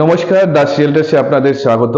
নমস্কার, দাস রিয়েলটার্সে আপনাদের স্বাগত।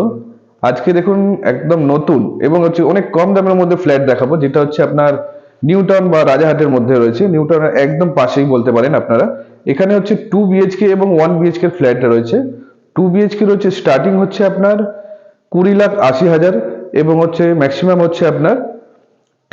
আজকে দেখুন একদম নতুন এবং হচ্ছে অনেক কম দামের মধ্যে ফ্ল্যাট দেখাবো, যেটা হচ্ছে আপনার নিউটাউন বা রাজাহাটের মধ্যে রয়েছে। নিউটাউনের একদম পাশেই বলতে পারেন আপনারা। এখানে হচ্ছে টু বিএইচকে এবং ওয়ান বিএইচকে ফ্ল্যাট রয়েছে। টু বিএইচকে রয়েছে স্টার্টিং হচ্ছে আপনার কুড়ি লাখ আশি হাজার এবং হচ্ছে ম্যাক্সিমাম হচ্ছে আপনার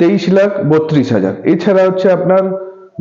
তেইশ লাখ বত্রিশ হাজার। এছাড়া হচ্ছে আপনার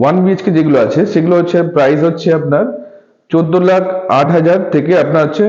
ওয়ান বিএইচকে যেগুলো আছে, সেগুলো হচ্ছে প্রাইস হচ্ছে আপনার চোদ্দ লাখ আট হাজার থেকে আপনার হচ্ছে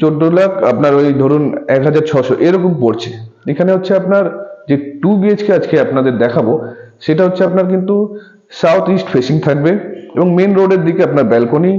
চোদ্দ লাখ, আপনার ওই ধরুন এক হাজার ছশো, এরকম পড়ছে। এখানে হচ্ছে আপনার যে টু বিএইচকে আজকে আপনাদের দেখাবো, সেটা হচ্ছে আপনার কিন্তু সাউথ ইস্ট ফেসিং থাকবে এবং মেন রোডের দিকে আপনার ব্যালকনি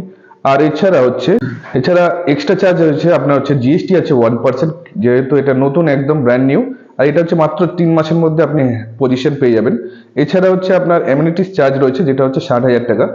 আর এছাড়া হচ্ছে, এছাড়া এক্সট্রা চার্জ হচ্ছে আপনার হচ্ছে জিএসটি আছে ওয়ান পার্সেন্ট যেহেতু এটা নতুন একদম ব্র্যান্ড নিউ আর এটা হচ্ছে মাত্র তিন মাসের মধ্যে আপনি পজিশন পেয়ে যাবেন। এছাড়া হচ্ছে আপনার অ্যামিনিটিস চার্জ রয়েছে, যেটা হচ্ছে ষাট হাজার টাকা।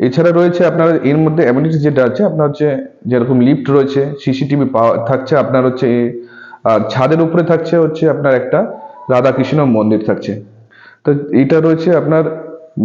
এছাড়া রয়েছে আপনার এর মধ্যে অ্যামিনিটিস যেটা আছে, আপনার হচ্ছে যেরকম লিফট রয়েছে সিসিটিভি পাওয়া, থাকছে আপনার হচ্ছে ছাদের উপরে থাকছে হচ্ছে আপনার একটা রাধাকৃষ্ণ মন্দির থাকছে। তো এইটা রয়েছে আপনার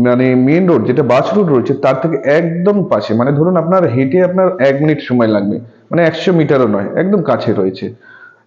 মানে মেন রোড যেটা বাস রোড রয়েছে, তার থেকে একদম পাশে। মানে ধরুন আপনার হেঁটে আপনার এক মিনিট সময় লাগবে। মানে একশো মিটারও নয়, একদম কাছে রয়েছে।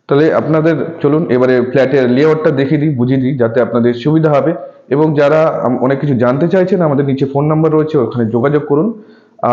তাহলে আপনাদের, চলুন, এবারে ফ্ল্যাটের লেআউটটা দেখিয়ে দিই, বুঝিয়ে দিই, যাতে আপনাদের সুবিধা হবে। এবং যারা অনেক কিছু জানতে চাইছেন, আমাদের নিচে ফোন নাম্বার রয়েছে, ওখানে যোগাযোগ করুন।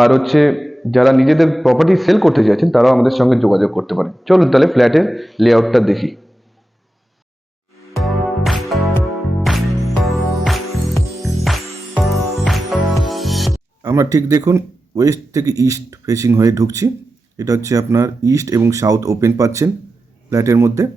আর হচ্ছে, যারা নিজেদের প্রপার্টি সেল করতে চাইছেন, তারাও আমাদের সঙ্গে যোগাযোগ করতে পারেন। চলুন তাহলে ফ্ল্যাটের লেআউটটা দেখি। আমরা ঠিক দেখুন, ওয়েস্ট থেকে ইস্ট ফেসিং হয়ে ঢুকছি। এটা হচ্ছে আপনার ইস্ট এবং সাউথ ওপেন পাচ্ছেন। ফ্ল্যাটের মধ্যে।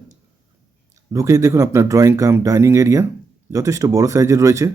ঢুকেই দেখুন আপনার ড্রয়িং কাম, ডাইনিং এরিয়া, যথেষ্ট বড় সাইজের রয়েছে।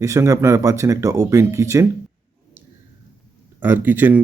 এর সঙ্গে আপনারা পাচ্ছেন একটা ওপেন কিচেন। আর কিচেন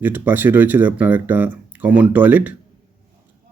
যেটা পাশে রয়েছে আপনার একটা কমন টয়লেট।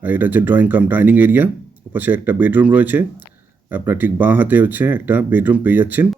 আর এটা হচ্ছে ড্রয়িং কাম, ডাইনিং এরিয়া। ওপাশে একটা বেডরুম রয়েছে। আপনার ঠিক বাঁ হাতে হচ্ছে একটা বেডরুম পেয়ে যাচ্ছেন।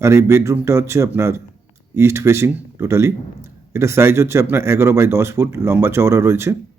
আর এই বেডরুমটা হচ্ছে আপনার ইস্ট ফেসিং, টোটালি। এটা সাইজ হচ্ছে আপনার এগারো বাই দশ ফুট, লম্বা চওড়া রয়েছে।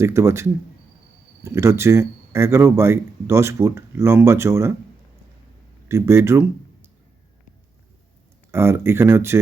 দেখতে পাচ্ছেন? এটা হচ্ছে এগারো বাই দশ ফুট লম্বা চওড়া, একটি বেডরুম। আর এখানে হচ্ছে,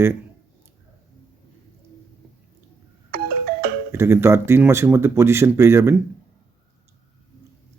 এটা কিন্তু আর তিন মাসের মধ্যে পজিশন পেয়ে যাবেন।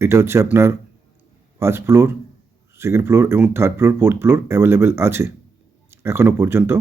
এটা হচ্ছে আপনার ফার্স্ট ফ্লোর সেকেন্ড ফ্লোর এবং third floor fourth floor available আছে। এখনও পর্যন্ত।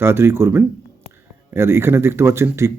তাড়াতাড়ি করবেন। আর এখানে দেখতে পাচ্ছেন ঠিক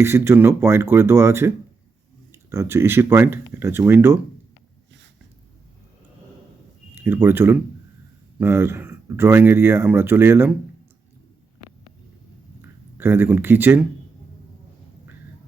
এসির জন্য পয়েন্ট করে দেওয়া আছে। এটা হচ্ছে এসির পয়েন্ট এটা হচ্ছে উইন্ডো এরপরে চলুন, আপনার ড্রয়িং এরিয়া আমরা চলে এলাম। এখানে দেখুন কিচেন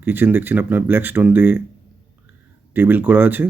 কিচেন দেখছেন আপনার ব্ল্যাক স্টোন দিয়ে টেবিল করা আছে।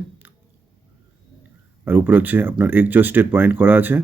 আর উপরে হচ্ছে আপনার এক্সজস্টেড পয়েন্ট করা আছে।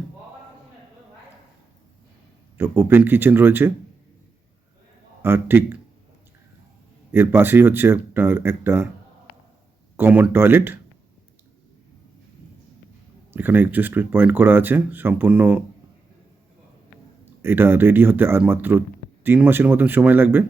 তো ওপেন কিচেন রয়েছে। আর ঠিক এর পাশেই হচ্ছে আপনার একটা কমন টয়লেট এখানে এক্সজস্ট পয়েন্ট করা আছে। সম্পূর্ণ এটা রেডি হতে আর মাত্র তিন মাসের মতন সময় লাগবে।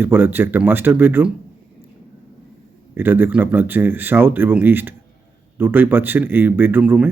এরপর হচ্ছে একটা মাস্টার বেডরুম এটা দেখুন, আপনার হচ্ছে সাউথ এবং ইস্ট দুটোই পাচ্ছেন এই বেডরুম রুমে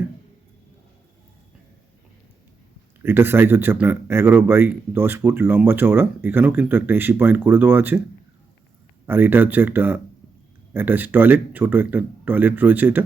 এটা সাইজ হচ্ছে আপনার এগারো বাই দশ ফুট লম্বা চওড়া। এখানেও কিন্তু একটা এসি পয়েন্ট করে দেওয়া আছে। আর এটা হচ্ছে একটা অ্যাটাচ টয়লেট ছোট একটা টয়লেট রয়েছে এটা।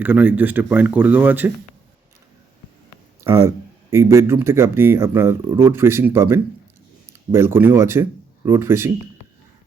এখানেও এক্সস্টে পয়েন্ট করে দেওয়া আছে। আর এই বেডরুম থেকে আপনি আপনার রোড ফেসিং পাবেন। ব্যালকনিও আছে রোড ফেসিং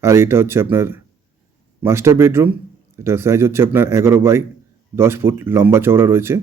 আর এটা হচ্ছে আপনার মাস্টার বেডরুম এটা সাইজ হচ্ছে আপনার এগারো বাই দশ ফুট লম্বা চওড়া রয়েছে।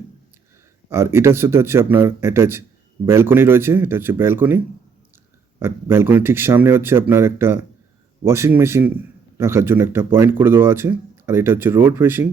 আর এটার সাথে হচ্ছে আপনার অ্যাটাচ ব্যালকনি রয়েছে, এটা হচ্ছে ব্যালকনি। আর ব্যালকনির ঠিক সামনে হচ্ছে আপনার একটা ওয়াশিং মেশিন রাখার জন্য একটা পয়েন্ট করে দেওয়া আছে। আর এটা হচ্ছে রোড ফেসিং,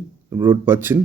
রোড পাচ্ছেন।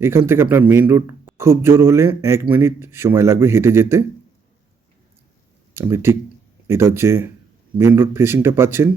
এখান থেকে আপনার মেন রোড খুব জোর হলে এক মিনিট সময় লাগবে হেঁটে যেতে। আপনি ঠিক এটা হচ্ছে মেন রোড ফেসিংটা পাচ্ছেন।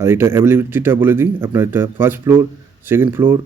আর এটা অ্যাভেলেবিলিটিটা বলে দিই, আপনার এটা first floor, second floor,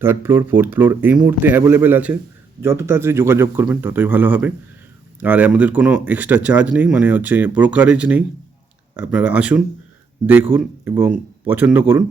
third floor, fourth floor, এই মুহূর্তে অ্যাভেলেবেল আছে। যত তাড়াতাড়ি যোগাযোগ করবেন ততই ভালো হবে। আর আমাদের কোনো এক্সট্রা চার্জ নেই মানে হচ্ছে ব্রোকারেজ নেই। আপনারা আসুন, দেখুন এবং পছন্দ করুন।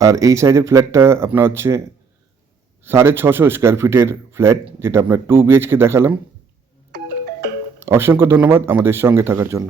আর এই সাইজের ফ্ল্যাটটা আপনার হচ্ছে সাড়ে ছশো স্কোয়ার ফিটের ফ্ল্যাট যেটা আপনার টু বিএইচকে দেখালাম। অসংখ্য ধন্যবাদ আমাদের সঙ্গে থাকার জন্য।